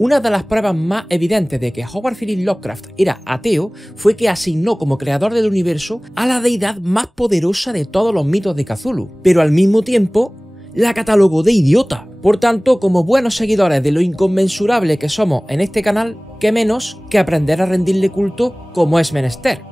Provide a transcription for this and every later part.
Una de las pruebas más evidentes de que Howard Phillips Lovecraft era ateo fue que asignó como creador del universo a la deidad más poderosa de todos los mitos de Cthulhu, pero al mismo tiempo la catalogó de idiota. Por tanto, como buenos seguidores de lo inconmensurable que somos en este canal, qué menos que aprender a rendirle culto como es menester.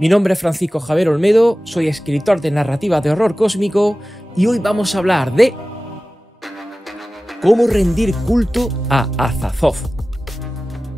Mi nombre es Francisco Javier Olmedo, soy escritor de narrativa de horror cósmico y hoy vamos a hablar de cómo rendir culto a Azathoth.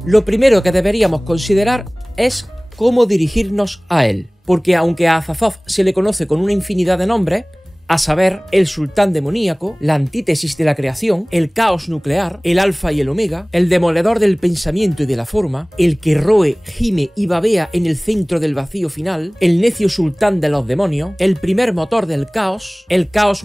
Lo primero que deberíamos considerar es cómo dirigirnos a él, porque aunque a Azathoth se le conoce con una infinidad de nombres, a saber, el sultán demoníaco, la antítesis de la creación, el caos nuclear, el alfa y el omega, el demoledor del pensamiento y de la forma, el que roe, gime y babea en el centro del vacío final, el necio sultán de los demonios, el primer motor del caos, el caos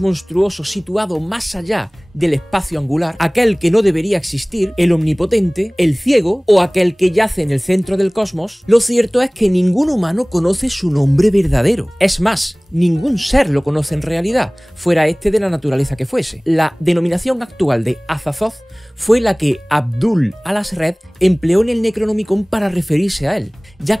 monstruoso situado más allá del espacio angular, aquel que no debería existir, el omnipotente, el ciego o aquel que yace en el centro del cosmos, lo cierto es que ningún humano conoce su nombre verdadero. Es más, ningún ser lo conoce en realidad, fuera este de la naturaleza que fuese. La denominación actual de Azathoth fue la que Abdul al-Asred empleó en el Necronomicon para referirse a él, ya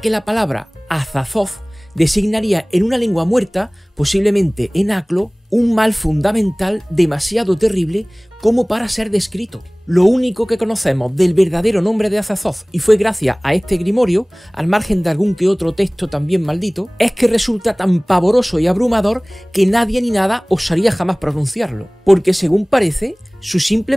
que la palabra Azathoth designaría en una lengua muerta, posiblemente en Aclo, un mal fundamental demasiado terrible como para ser descrito. Lo único que conocemos del verdadero nombre de Azathoth, y fue gracias a este grimorio, al margen de algún que otro texto también maldito, es que resulta tan pavoroso y abrumador que nadie ni nada osaría jamás pronunciarlo, porque según parece, su simple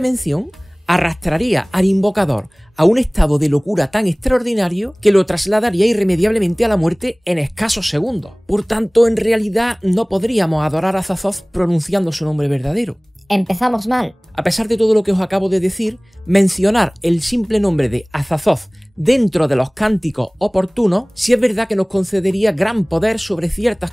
mención arrastraría al invocador a un estado de locura tan extraordinario que lo trasladaría irremediablemente a la muerte en escasos segundos. Por tanto, en realidad no podríamos adorar a Zazoth pronunciando su nombre verdadero. Empezamos mal. A pesar de todo lo que os acabo de decir, mencionar el simple nombre de Azathoth dentro de los cánticos oportunos, sí es verdad que nos concedería gran poder sobre ciertas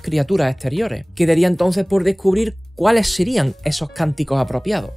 criaturas exteriores. Quedaría entonces por descubrir cuáles serían esos cánticos apropiados.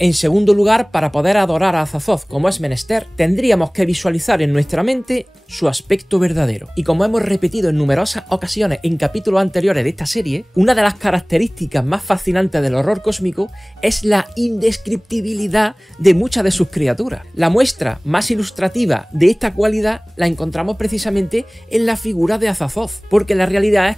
En segundo lugar, para poder adorar a Azathoth como es menester, tendríamos que visualizar en nuestra mente su aspecto verdadero. Y como hemos repetido en numerosas ocasiones en capítulos anteriores de esta serie, una de las características más fascinantes del horror cósmico es la indescriptibilidad de muchas de sus criaturas. La muestra más ilustrativa de esta cualidad la encontramos precisamente en la figura de Azathoth, porque la realidad es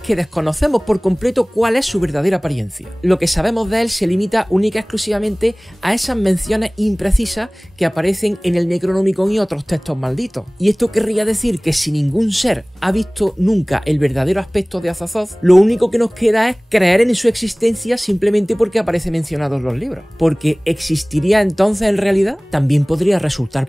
que desconocemos por completo cuál es su verdadera apariencia. Lo que sabemos de él se limita única y exclusivamente a a esas menciones imprecisas que aparecen en el Necronomicon y otros textos malditos. Y esto querría decir que si ningún ser ha visto nunca el verdadero aspecto de Azathoth, lo único que nos queda es creer en su existencia simplemente porque aparece mencionado en los libros. Porque existiría entonces en realidad, también podría resultar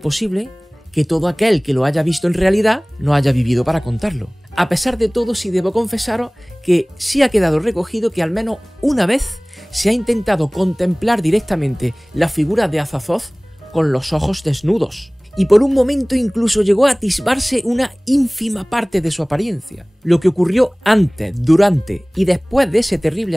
posible que todo aquel que lo haya visto en realidad no haya vivido para contarlo. A pesar de todo, sí debo confesaros que sí ha quedado recogido que al menos una vez se ha intentado contemplar directamente la figura de Azathoth con los ojos desnudos y por un momento incluso llegó a atisbarse una ínfima parte de su apariencia. Lo que ocurrió antes, durante y después de ese terrible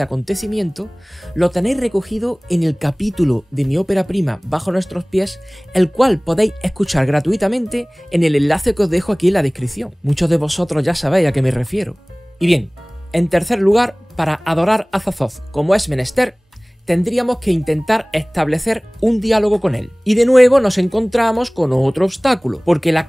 acontecimiento lo tenéis recogido en el capítulo de mi ópera prima Bajo nuestros pies, el cual podéis escuchar gratuitamente en el enlace que os dejo aquí en la descripción. Muchos de vosotros ya sabéis a qué me refiero. Y bien, en tercer lugar, para adorar a Zazoth como es menester, tendríamos que intentar establecer un diálogo con él. Y de nuevo nos encontramos con otro obstáculo, porque la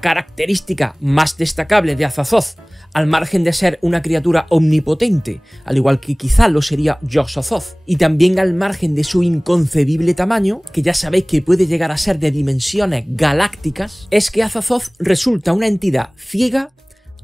característica más destacable de Azathoth, al margen de ser una criatura omnipotente, al igual que quizá lo sería Yog-Sothoth, y también al margen de su inconcebible tamaño, que ya sabéis que puede llegar a ser de dimensiones galácticas, es que Azathoth resulta una entidad ciega,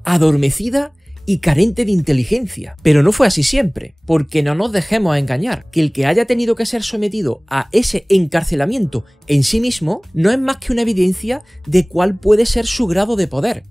adormecida y carente de inteligencia. Pero no fue así siempre, porque no nos dejemos engañar, que el que haya tenido que ser sometido a ese encarcelamiento en sí mismo no es más que una evidencia de cuál puede ser su grado de poder.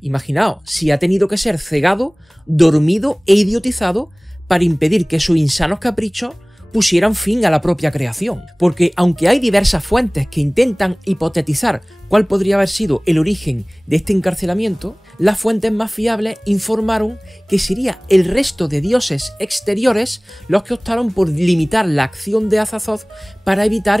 Imaginaos, si ha tenido que ser cegado, dormido e idiotizado para impedir que sus insanos caprichos pusieran fin a la propia creación. Porque aunque hay diversas fuentes que intentan hipotetizar cuál podría haber sido el origen de este encarcelamiento, las fuentes más fiables informaron que sería el resto de dioses exteriores los que optaron por limitar la acción de Azathoth para evitar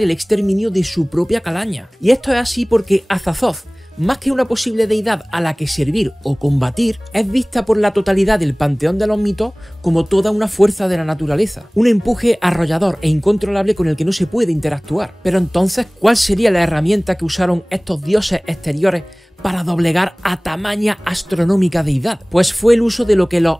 el exterminio de su propia calaña. Y esto es así porque Azathoth más que una posible deidad a la que servir o combatir, es vista por la totalidad del panteón de los mitos como toda una fuerza de la naturaleza, un empuje arrollador e incontrolable con el que no se puede interactuar. Pero entonces, ¿cuál sería la herramienta que usaron estos dioses exteriores para doblegar a tamaña astronómica deidad? Pues fue el uso de lo que los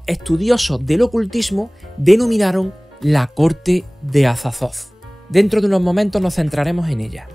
estudiosos del ocultismo denominaron la corte de Azazoth. Dentro de unos momentos nos centraremos en ella.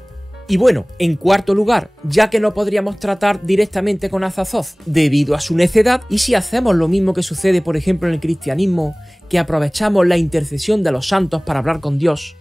Y bueno, en cuarto lugar, ya que no podríamos tratar directamente con Azazoth debido a su necedad, y si hacemos lo mismo que sucede por ejemplo en el cristianismo, que aprovechamos la intercesión de los santos para hablar con Dios,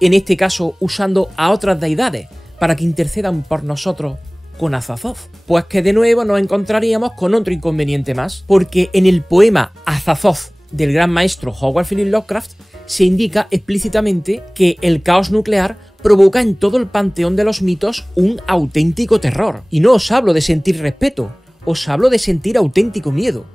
en este caso usando a otras deidades para que intercedan por nosotros con Azazoth. Pues que de nuevo nos encontraríamos con otro inconveniente más, porque en el poema Azazoth del gran maestro Howard Philip Lovecraft se indica explícitamente que el caos nuclear provoca en todo el panteón de los mitos un auténtico terror. Y no os hablo de sentir respeto, os hablo de sentir auténtico miedo.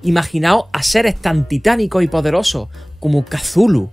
Imaginaos a seres tan titánicos y poderosos como Cthulhu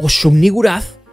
o Shum-Niggurath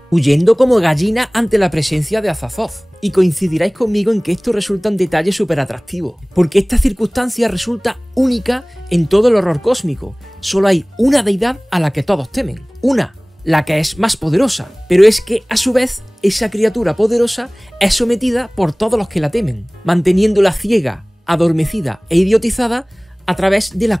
huyendo como gallina ante la presencia de Azazoth. Y coincidiráis conmigo en que esto resulta un detalle súper atractivo, porque esta circunstancia resulta única en todo el horror cósmico. Solo hay una deidad a la que todos temen, una, la que es más poderosa, pero es que a su vez esa criatura poderosa es sometida por todos los que la temen, manteniéndola ciega, adormecida e idiotizada a través de la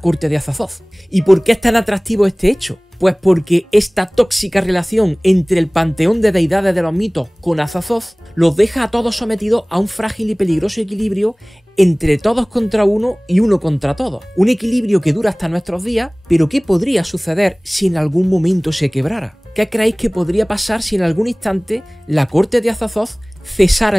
corte de Azazoth. ¿Y por qué es tan atractivo este hecho? Pues porque esta tóxica relación entre el panteón de deidades de los mitos con Azazoth los deja a todos sometidos a un frágil y peligroso equilibrio entre todos contra uno y uno contra todos. Un equilibrio que dura hasta nuestros días, pero ¿qué podría suceder si en algún momento se quebrara? ¿Qué creéis que podría pasar si en algún instante la corte de Azazoth cesara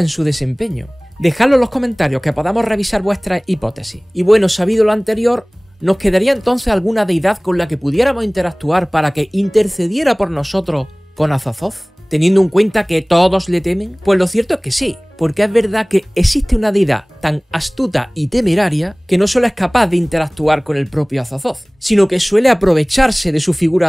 en su desempeño? Dejadlo en los comentarios que podamos revisar vuestras hipótesis. Y bueno, sabido lo anterior, ¿nos quedaría entonces alguna deidad con la que pudiéramos interactuar para que intercediera por nosotros con Azazoth? Teniendo en cuenta que todos le temen, pues lo cierto es que sí, porque es verdad que existe una deidad tan astuta y temeraria que no solo es capaz de interactuar con el propio Azazoth, sino que suele aprovecharse de su figura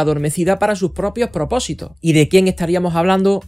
adormecida para sus propios propósitos. ¿Y de quién estaríamos hablando?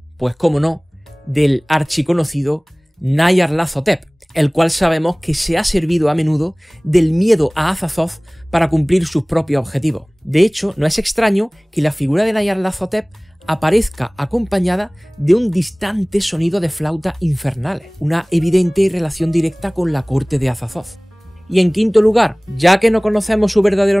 Pues cómo no, del archiconocido Nyarlathotep, el cual sabemos que se ha servido a menudo del miedo a Azathoth para cumplir sus propios objetivos. De hecho, no es extraño que la figura de Nyarlathotep aparezca acompañada de un distante sonido de flauta infernales, una evidente relación directa con la corte de Azathoth. Y en quinto lugar, ya que no conocemos su verdadero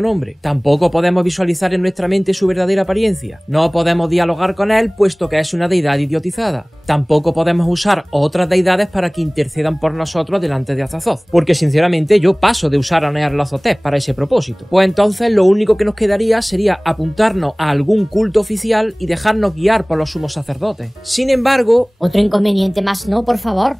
nombre, tampoco podemos visualizar en nuestra mente su verdadera apariencia. No podemos dialogar con él puesto que es una deidad idiotizada. Tampoco podemos usar otras deidades para que intercedan por nosotros delante de Azazoth, porque sinceramente yo paso de usar a Nearlazotet para ese propósito. Pues entonces lo único que nos quedaría sería apuntarnos a algún culto oficial y dejarnos guiar por los sumos sacerdotes. Sin embargo, otro inconveniente más no, por favor.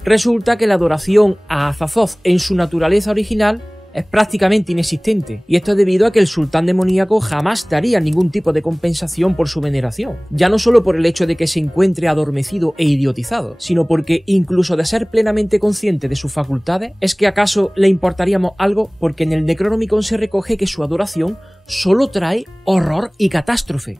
Resulta que la adoración a Azazoth en su naturaleza original es prácticamente inexistente, y esto es debido a que el sultán demoníaco jamás daría ningún tipo de compensación por su veneración, ya no solo por el hecho de que se encuentre adormecido e idiotizado, sino porque incluso de ser plenamente consciente de sus facultades, es que acaso le importaríamos algo porque en el Necronomicon se recoge que su adoración solo trae horror y catástrofe.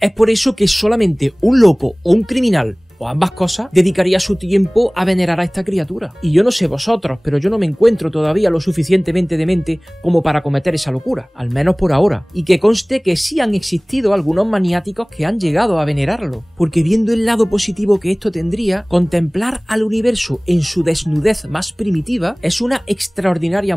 Es por eso que solamente un loco o un criminal o ambas cosas, dedicaría su tiempo a venerar a esta criatura. Y yo no sé vosotros, pero yo no me encuentro todavía lo suficientemente demente como para cometer esa locura, al menos por ahora. Y que conste que sí han existido algunos maniáticos que han llegado a venerarlo, porque viendo el lado positivo que esto tendría, contemplar al universo en su desnudez más primitiva es una extraordinaria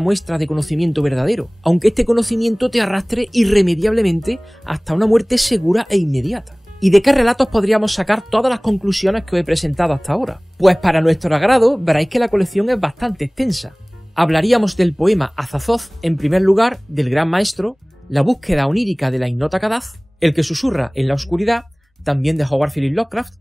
muestra de conocimiento verdadero, aunque este conocimiento te arrastre irremediablemente hasta una muerte segura e inmediata. ¿Y de qué relatos podríamos sacar todas las conclusiones que os he presentado hasta ahora? Pues para nuestro agrado veréis que la colección es bastante extensa. Hablaríamos del poema Azazoth en primer lugar, del gran maestro, la búsqueda onírica de la Ignota Kadaz, el que susurra en la oscuridad, también de Howard Phillips Lovecraft,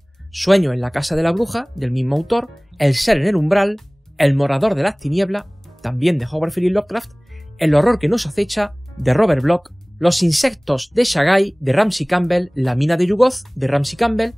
Sueño en la casa de la bruja, del mismo autor, El ser en el umbral, El morador de las tinieblas, también de Howard Phillips Lovecraft, El horror que nos acecha, de Robert Bloch, los insectos de Shagai de Ramsey Campbell, La mina de Yugoth de Ramsey Campbell,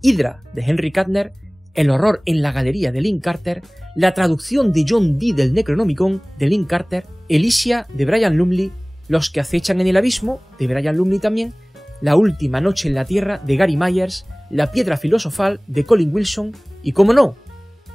Hydra de Henry Kattner, El horror en la galería de Lynn Carter, la traducción de John Dee del Necronomicon de Lynn Carter, Elysia de Brian Lumley, Los que acechan en el abismo de Brian Lumley también, La última noche en la tierra de Gary Myers, La piedra filosofal de Colin Wilson y, como no,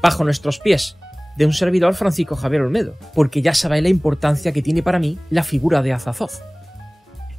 Bajo nuestros pies de un servidor Francisco Javier Olmedo, porque ya sabéis la importancia que tiene para mí la figura de Azazoth.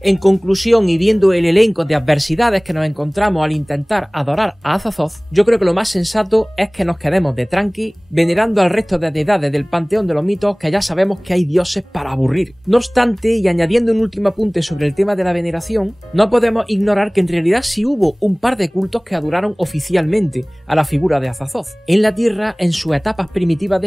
En conclusión, y viendo el elenco de adversidades que nos encontramos al intentar adorar a Azazoth, yo creo que lo más sensato es que nos quedemos de tranqui, venerando al resto de deidades del panteón de los mitos que ya sabemos que hay dioses para aburrir. No obstante, y añadiendo un último apunte sobre el tema de la veneración, no podemos ignorar que en realidad sí hubo un par de cultos que adoraron oficialmente a la figura de Azazoth. En la Tierra, en sus etapas primitivas de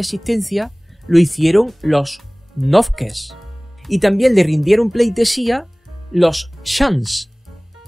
existencia, lo hicieron los Nofkes. Y también le rindieron pleitesía los Shans,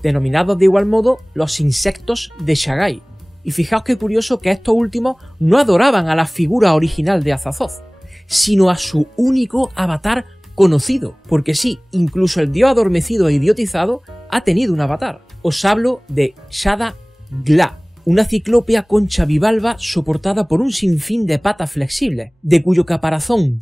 denominados de igual modo los insectos de Shagai. Y fijaos qué curioso que estos últimos no adoraban a la figura original de Azazoth, sino a su único avatar conocido, porque sí, incluso el dios adormecido e idiotizado ha tenido un avatar. Os hablo de Shada Gla, una ciclópea concha bivalva soportada por un sinfín de patas flexibles, de cuyo caparazón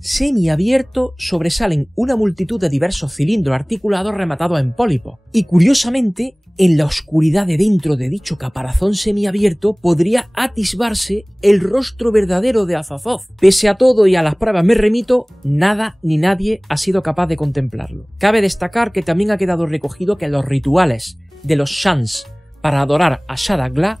semiabierto sobresalen una multitud de diversos cilindros articulados rematados en pólipos. Y curiosamente, en la oscuridad de dentro de dicho caparazón semiabierto podría atisbarse el rostro verdadero de Azazoth. Pese a todo y a las pruebas me remito, nada ni nadie ha sido capaz de contemplarlo. Cabe destacar que también ha quedado recogido que los rituales de los Shans para adorar a Shadagla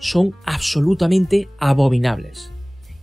son absolutamente abominables.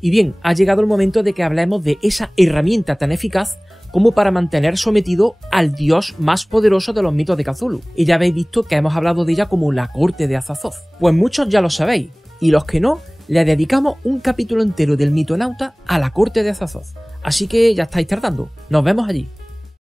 Y bien, ha llegado el momento de que hablemos de esa herramienta tan eficaz como para mantener sometido al dios más poderoso de los mitos de Cthulhu. Y ya habéis visto que hemos hablado de ella como la corte de Azazoth. Pues muchos ya lo sabéis, y los que no, le dedicamos un capítulo entero del mitonauta a la corte de Azazoth. Así que ya estáis tardando. Nos vemos allí.